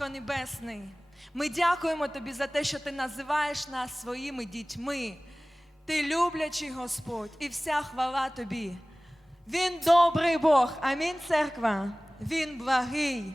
Батько Небесний, ми дякуємо Тобі за те, що Ти називаєш нас своїми дітьми. Ти люблячий Господь, і вся хвала Тобі. Він добрий Бог, амінь церква. Він благий,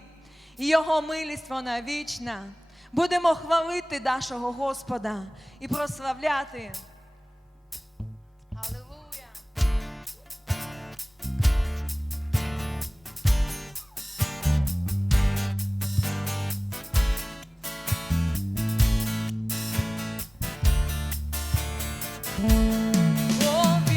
Його милість вона вічна. Будемо хвалити нашого Господа і прославляти.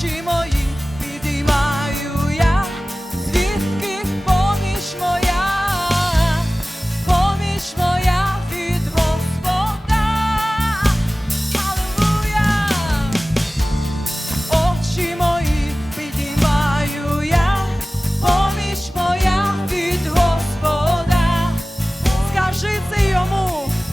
she might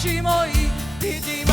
очі мої підіймай.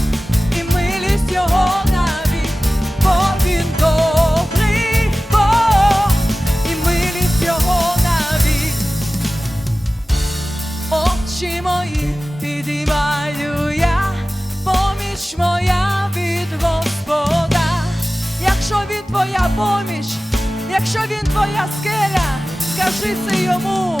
Якщо він твоя скеля, скажи це йому.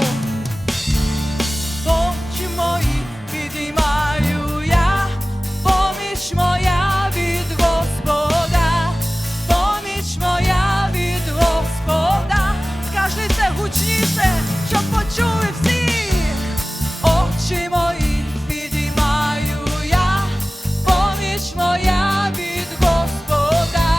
Очі мої